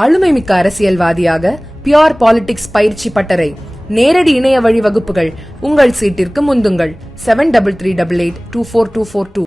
ஆளுமை மிக்க அரசியல்வாதியாக பியோர் பாலிடிக்ஸ் பயிற்சி பட்டறை நேரடி இணைய வழி வகுப்புகள் உங்கள் சீட்டிற்கு முந்துங்கள். Seven double three double eight two four two four two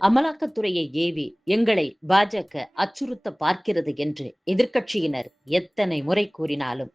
அமலாக்கத்துறையை ஏவி எங்களை பாஜக அச்சுறுத்த பார்க்கிறது என்று எதிர்க்கட்சியினர் எத்தனை முறை கூறினாலும்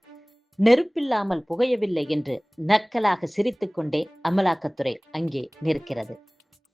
நெருப்பில்லாமல் புகையவில்லை என்று நக்கலாக சிரித்துக்கொண்டே அமலாக்கத்துறை அங்கே நிற்கிறது.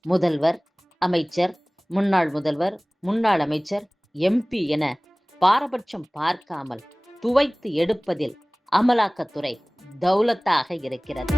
முதல்வர் அமைச்சர் முன்னாள் முதல்வர் முன்னாள் அமைச்சர் எம்பி என பாரபட்சம் பார்க்காமல் துவைத்து எடுப்பதில் அமலாக்கத்துறை தௌலத்தாக இருக்கிறது.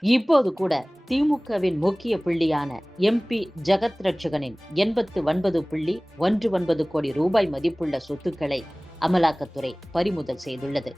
இப்போது கூட திமுகவின் முக்கிய புள்ளியான எம்பி ஜெகத் ரட்சகனின் எண்பத்து ஒன்பது புள்ளி ஒன்று ஒன்பது கோடி ரூபாய் மதிப்புள்ள சொத்துக்களை அமலாக்கத்துறை பறிமுதல் செய்துள்ளது.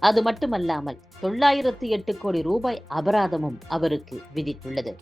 அது மட்டுமல்லாமல் தொள்ளாயிரத்து எட்டு கோடி ரூபாய் அபராதமும் அவருக்கு விதித்துள்ளது.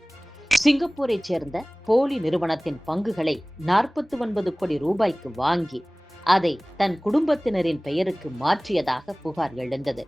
சிங்கப்பூரை சேர்ந்த போலி நிறுவனத்தின் பங்குகளை நாற்பத்தி ஒன்பது கோடி ரூபாய்க்கு வாங்கி அதை தன் குடும்பத்தினரின் பெயருக்கு மாற்றியதாக புகார் எழுந்தது.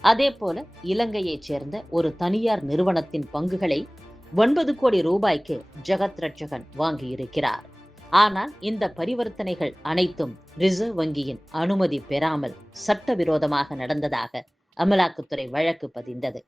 அதேபோல இலங்கையைச் சேர்ந்த ஒரு தனியார் நிறுவனத்தின் பங்குகளை ஒன்பது கோடி ரூபாய்க்கு ஜெகத் ரட்சகன் வாங்கியிருக்கிறார். ஆனால் இந்த பரிவர்த்தனைகள் அனைத்தும் ரிசர்வ் வங்கியின் அனுமதி பெறாமல் சட்டவிரோதமாக நடந்ததாக அமலாக்கத்துறை வழக்கு பதிந்தது.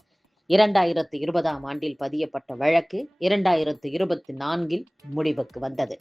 இரண்டாயிரத்து இருபதாம் ஆண்டில் பதியப்பட்ட வழக்கு இரண்டாயிரத்து இருபத்தி நான்கில் முடிவுக்கு வந்தது.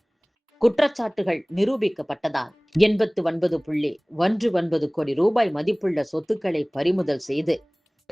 குற்றச்சாட்டுகள் நிரூபிக்கப்பட்டதால் எண்பத்து ஒன்பது புள்ளி ஒன்று ஒன்பது கோடி ரூபாய் மதிப்புள்ள சொத்துக்களை பறிமுதல் செய்து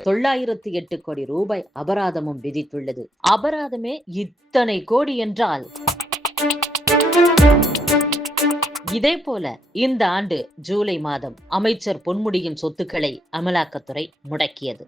தொள்ளாயிரத்து எட்டு கோடி ரூபாய் அபராதமும் விதித்துள்ளது. அபராதமே இத்தனை கோடி என்றால். இதே போல இந்த ஆண்டு ஜூலை மாதம் அமைச்சர் பொன்முடியின் சொத்துக்களை அமலாக்கத்துறை முடக்கியது.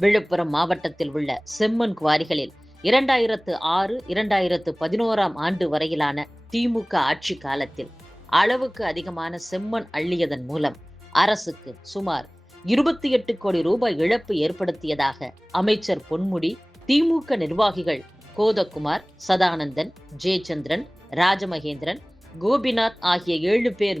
விழுப்புரம் மாவட்டத்தில் உள்ள செம்மண் குவாரிகளில் இரண்டாயிரத்து ஆறு இரண்டாயிரத்து பதினோராம் ஆண்டு வரையிலான திமுக ஆட்சி காலத்தில் அளவுக்கு அதிகமான செம்மண் அள்ளியதன் மூலம் அரசுக்கு சுமார் இருபத்தி எட்டு கோடி ரூபாய் இழப்பு ஏற்படுத்தியதாக அமைச்சர் பொன்முடி திமுக நிர்வாகிகள் கோதகுமார் சதானந்தன் ஜெயச்சந்திரன் ராஜமகேந்திரன் கோபிநாத் ஆகிய ஏழு பேர்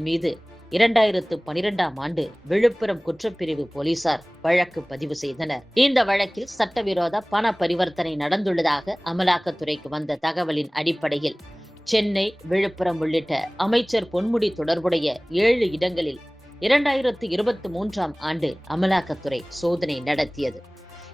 மீது இரண்டாயிரத்து பனிரெண்டாம் ஆண்டு விழுப்புரம் குற்றப்பிரிவு போலீசார் வழக்கு பதிவு செய்தனர். இந்த வழக்கில் சட்டவிரோத பண பரிவர்த்தனை நடந்துள்ளதாக அமலாக்கத்துறைக்கு வந்த தகவலின் அடிப்படையில் சென்னை விழுப்புரம் உள்ளிட்ட அமைச்சர் பொன்முடி தொடர்புடைய ஏழு இடங்களில் இரண்டாயிரத்து இருபத்தி மூன்றாம் ஆண்டு அமலாக்கத்துறை சோதனை நடத்தியது.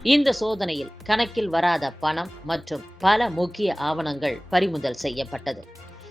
இந்த சோதனையில் கணக்கில் வராத பணம் மற்றும் பல முக்கிய ஆவணங்கள் பறிமுதல் செய்யப்பட்டது.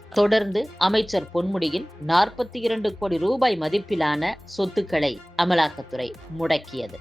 தொடர்ந்து அமைச்சர் பொன்முடியின் நாற்பத்தி இரண்டு கோடி ரூபாய் மதிப்பிலான சொத்துக்களை அமலாக்கத்துறை முடக்கியது.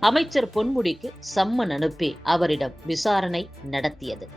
அமைச்சர் பொன்முடிக்கு சம்மன் அனுப்பி அவரிடம் விசாரணை நடத்தியது.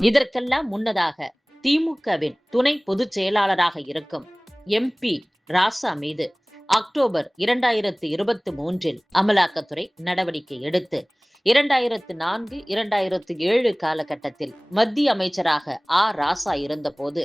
இதற்கெல்லாம் முன்னதாக திமுகவின் துணை பொதுச் செயலாளராக இருக்கும் எம்பி ராசா மீது அக்டோபர் இரண்டாயிரத்தி இருபத்தி மூன்றில் அமலாக்கத்துறை நடவடிக்கை எடுத்து இரண்டாயிரத்து நான்கு இரண்டாயிரத்து ஏழு காலகட்டத்தில் மத்திய அமைச்சராக ஆ. ராசா இருந்தபோது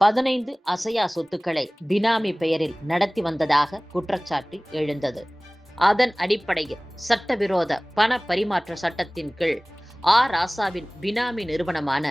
பதினைந்து அசையா சொத்துக்களை பினாமி பெயரில் நடத்தி வந்ததாக குற்றச்சாட்டு எழுந்தது. அதன் அடிப்படையில் சட்டவிரோத பண பரிமாற்ற சட்டத்தின் கீழ் ஆ. ராசாவின் பினாமி நிறுவனமான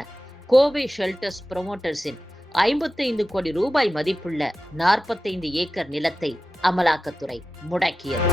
கோவை ஷெல்டர்ஸ் புரமோட்டர்ஸின் ஐம்பத்தைந்து கோடி ரூபாய் மதிப்புள்ள நாற்பத்தைந்து ஏக்கர் நிலத்தை அமலாக்கத்துறை முடக்கியது.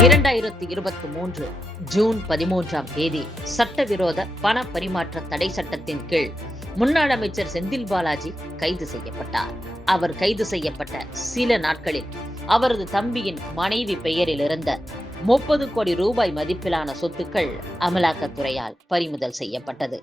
இரண்டாயிரத்தி இருபத்தி மூன்று ஜூன் பதிமூன்றாம் தேதி சட்டவிரோத பண பரிமாற்ற தடை சட்டத்தின் கீழ் முன்னாள் அமைச்சர் செந்தில் பாலாஜி கைது செய்யப்பட்டார். அவர் கைது செய்யப்பட்ட சில நாட்களில் அவரது தம்பியின் மனைவி பெயரில் இருந்த முப்பது கோடி ரூபாய் மதிப்பிலான சொத்துக்கள் அமலாக்கத்துறையால் பறிமுதல் செய்யப்பட்டது.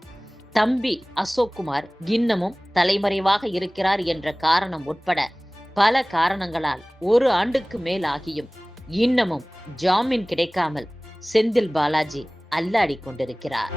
தம்பி அசோக் குமார் இன்னமும் தலைமறைவாக இருக்கிறார் என்ற காரணம் உட்பட பல காரணங்களால் ஒரு ஆண்டுக்கு மேல் ஆகியும் இன்னமும் ஜாமீன் கிடைக்காமல் செந்தில் பாலாஜி அல்லாடி கொண்டிருக்கிறார்.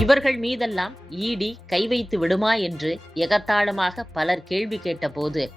இவர்கள் மீதெல்லாம் ஈடி கை வைத்து விடுமா என்று எகத்தாளமாக பலர் கேள்வி கேட்டபோது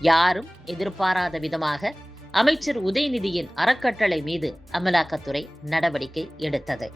யாரும் எதிர்பாராத விதமாக அமைச்சர் உதயநிதியின் அறக்கட்டளை மீது அமலாக்கத்துறை நடவடிக்கை எடுத்தது.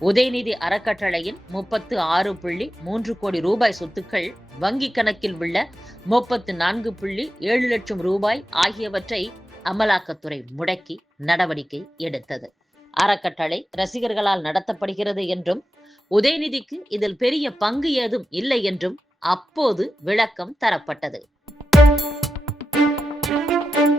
உதயநிதி அறக்கட்டளையின் முப்பத்து ஆறு புள்ளி மூன்று கோடி ரூபாய் சொத்துக்கள் வங்கி கணக்கில் உள்ள முப்பத்து நான்கு புள்ளி ஏழு லட்சம் ரூபாய் ஆகியவற்றை அமலாக்கத்துறை முடக்கி நடவடிக்கை எடுத்தது. அறக்கட்டளை ரசிகர்களால் நடத்தப்படுகிறது என்றும் உதயநிதிக்கு இதில் பெரிய பங்கு ஏதும் இல்லை என்றும் அப்போது விளக்கம் தரப்பட்டது.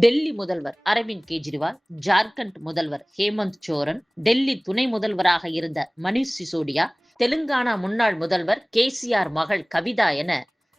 டெல்லி முதல்வர் அரவிந்த் கெஜ்ரிவால் ஜார்க்கண்ட் முதல்வர் ஹேமந்த் சோரன் டெல்லி துணை முதல்வராக இருந்த மணிஷ் சிசோடியா தெலுங்கானா முன்னாள் முதல்வர் கேசிஆர் மகள் கவிதா என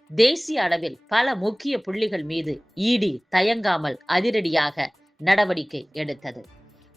தேசிய அளவில் பல முக்கிய புள்ளிகள் மீது இடி தயங்காமல் அதிரடியாக நடவடிக்கை எடுத்தது.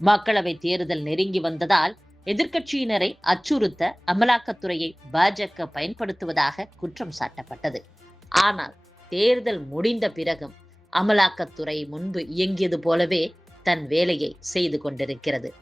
மக்களவை தேர்தல் நெருங்கி வந்ததால் எதிர்க்கட்சியினரை அச்சுறுத்த அமலாக்கத்துறையை பாஜக பயன்படுத்துவதாக குற்றம் சாட்டப்பட்டது. ஆனால் தேர்தல் முடிந்த பிறகும் அமலாக்கத்துறை முன்பு இயங்கியது போலவே தன் வேலையை செய்து கொண்டிருக்கிறது.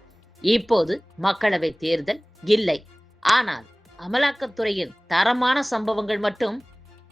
இப்போது மக்களவை தேர்தல் இல்லை. ஆனால் அமலாக்கத்துறையின் தரமான சம்பவங்கள் மட்டும்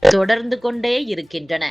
தொடர்ந்து கொண்டே இருக்கின்றன.